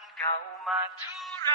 นเก่ามาเท่าไร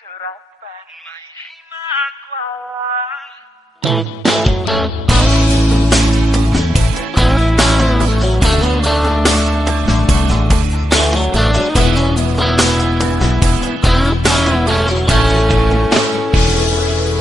จะรักแฟนใหม่ให้มากกว่า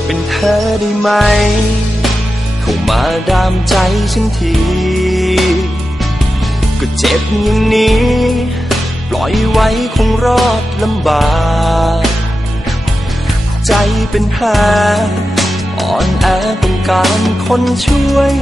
เป็นเธอได้ไหม เข้ามาดามใจฉันที ก็เจ็บอย่างนี้ ล่อยไว้คงรอดลำบากใจเป็นแผลอ่อนแอต้องการคนช่วย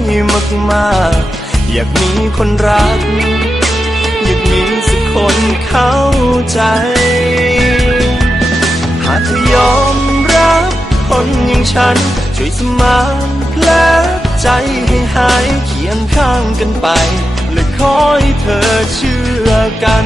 มากๆอยากมีคนรัก อยากมีสักคนเข้าใจ หากเธอยอมรับคนอย่างฉัน ช่วยสมานแผลใจให้หายเคียงข้างกันไป และขอให้เธอเชื่อกัน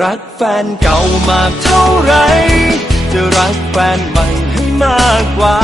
รักแฟนเก่ามากเท่าไร จะรักแฟนใหม่ให้มากกว่า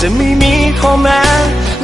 จะไม่มีข้อแม้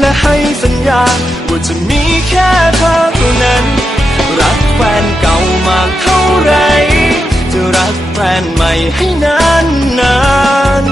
และให้สัญญา ว่าจะมีแค่เธอเท่านั้น รักแฟนเก่ามากเท่าไร จะรักแฟนใหม่ให้นานนาน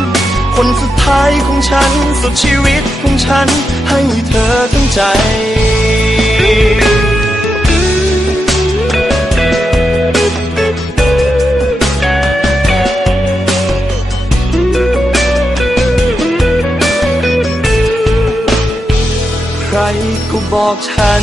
คนสุดท้ายของฉัน สุดชีวิตของฉัน ให้เธอทั้งใจ ก็บอกฉัน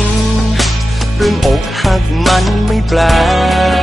เรื่องอกหักมันไม่แปล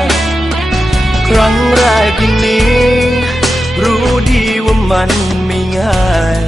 กครั้งแรกอย่างนี้ รู้ดีว่ามันไม่ง่าย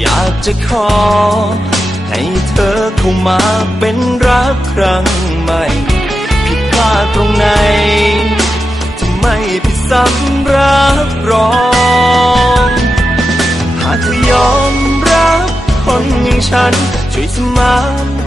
อยากจะขอ ให้เธอเข้ามาเป็นรักครั้งใหม่ ผิดพลาดตรงไหนจะไม่ผิดซ้ำรักร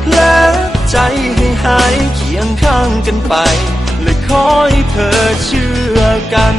แผลใจให้หายเคียงข้างกันไป และขอให้เธอเชื่อกัน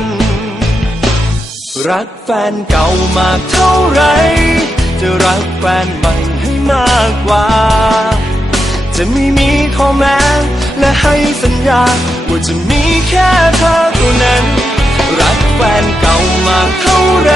รักแฟนเก่ามากเท่าไร จะรักแฟนใหม่ให้มากกว่า จะไม่มีข้อแม้และให้สัญญา ว่าจะมีแค่เธอเท่านั้น รักแฟนเก่ามากเท่าไร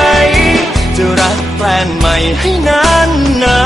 จะรักแฟนใหม่ให้นานนา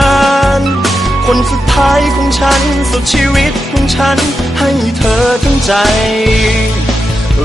น คนสุดท้ายของฉัน สุดชีวิตของฉัน ให้เธอทั้งใจ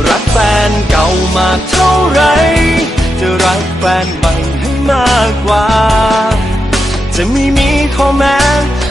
รักแฟนเก่ามากเท่าไร จะรักแฟนใหม่ให้มากกว่า จะไม่มีข้อแม้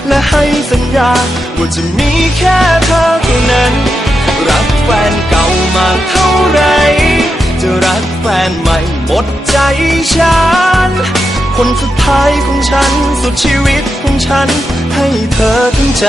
และให้สัญญา ว่าจะมีแค่เธอเท่านั้น รักแฟนเก่ามากเท่าไร จะรักแฟนใหม่หมดใจฉัน คนสุดท้ายของฉัน สุดชีวิตของฉัน ให้เธอทั้งใจ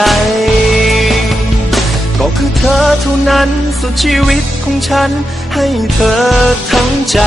ก็คือเธอเท่านั้น สุดชีวิตของฉัน ให้เธอทั้งใจ